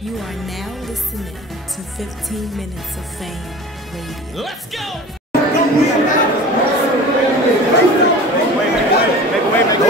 You are now listening to 15 Minutes of Fame Radio. Let's go! Don't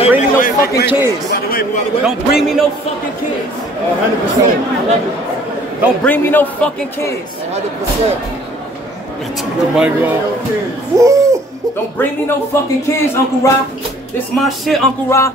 bring me no fucking kids. Don't bring me no fucking kids. 100%. Don't bring me no fucking kids. 100%. Don't bring me no fucking kids, Uncle Ra. This my shit, Uncle Ra.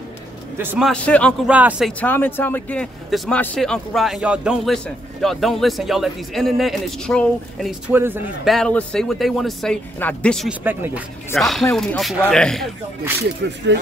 This my shit, Uncle Ra. I say time and time again, this my shit, Uncle Ra, and y'all don't listen. Y'all don't listen. Y'all let these internet and this troll and these Twitters and these battlers say what they want to say, and I disrespect niggas. Stop playing with me, Uncle Ra. The shit, Cliff Street.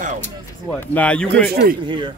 What? Nah, you Cliff went. Street. here.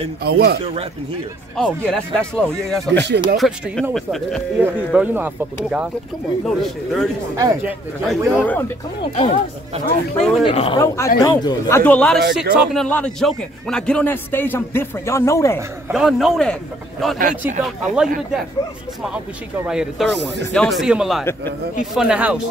And Oh, what? still rapping here. Oh yeah, that's that's low. Yeah, that's low. This shit low? Crip Street, you know what's up? EFP, bro. You know I fuck with the guy. Come on. You know this shit. Hey, Come on, come on, cuz. I don't play with niggas, bro. I don't. I do a lot of shit talking and a lot of joking. When I get on that stage, I'm different. Y'all know that. Y'all know that. Y'all, hey Chico, I love you to death. It's my uncle Chico right here, the third one. Y'all don't see him a lot. He fun the house.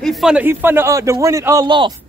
He fun the he fun the uh, the rented uh loft.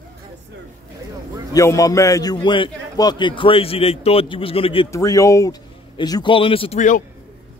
Yo, my man, you went fucking crazy. They thought you was gonna get three old. Is you calling this a three o?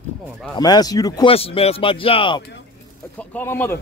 Come on, Rob. I'm asking you the questions, man. That's my job. Uh, call, call my mother.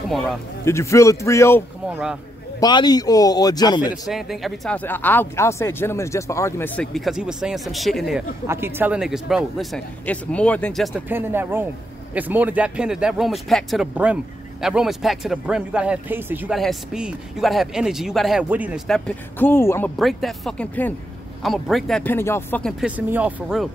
Come on, Rob. Did you feel a three o? Come on, Rob. Body or or gentleman? I say gentleman? the same thing every time. I- I'll, I'll say a gentleman's just for argument's sake because he was saying some shit in there. I keep telling niggas, bro, listen, it's more than just a pen in that room. It's more than that pen. That room is packed to the brim. That room is packed to the brim. You gotta have paces. You gotta have speed. You gotta have energy. You gotta have wittiness. That pen, cool. I'm gonna break that fucking pen. I'm gonna break that pen and y'all fucking pissing me off for real.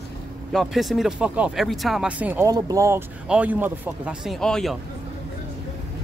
Y'all pissing me the fuck off. Every time I seen all the blogs, all you motherfuckers, I seen all y'all.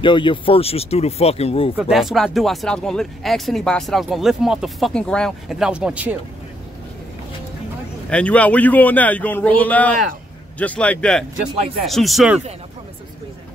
Yo, your first was through the fucking roof, Because bro. that's what I do. I said I was gonna lift, ask anybody, I said I was gonna lift him off the fucking ground and then I was gonna chill. And you out? Where you going now? You going to roll, Roll it out? loud. Just like that. Just like that. Tsu Surf.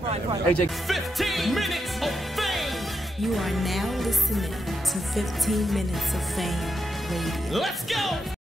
AJ, 15 minutes of fame. You are now listening to 15 Minutes of Fame Radio. Let's go!